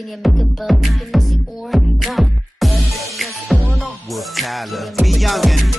Can you make it bug? Can you see orange? Wolf Tyler, be youngin'.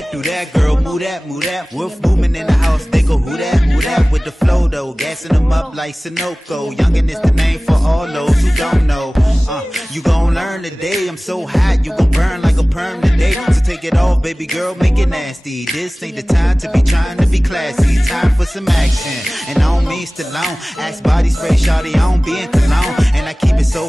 That, do that, girl? Move that, move that. Wolf movement in the house, they go who that, who that with the flow though, gassing them up like Sunoco. Youngin' is the name for all those who don't know. Uh, you gon' learn today. I'm so hot, you gon' burn like a perm today. So take it off, baby girl, make it nasty. This ain't the time to be trying to be classy. Time for some action, and I don't mean Stallone. Axe body spray, shawty, I don't be in cologne, and I keep it so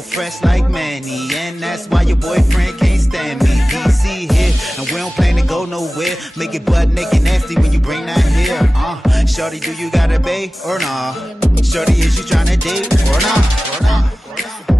fresh like Manny, and that's why your boyfriend can't stand me. DC here, and we don't plan to go nowhere. Make it butt naked nasty when you bring that here. Uh, shorty, do you got a bae or nah? Shorty, is you tryna date or nah?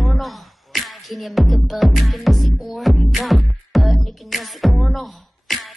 Or nah? Can you make it bug? Can you see orange? Uh, Nicky Nasty Orno.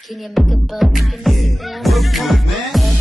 Can you make it bug? Can you see orange?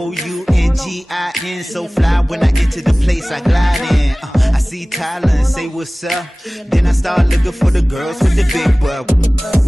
O U N G I N, so fly when I enter the place I glide in. Uh, I see Tyler and say what's up. Then I start looking for the girls with the big butt.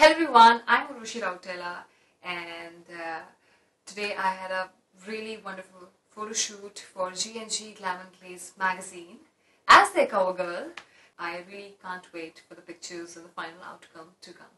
Hello everyone, I'm Urvashi Rautela and uh, today I had a really wonderful photo shoot for G&G Glam and Glaze magazine as their cover girl. I really can't wait for the pictures and the final outcome to come.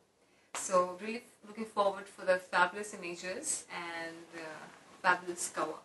So really looking forward for the fabulous images and uh, fabulous cover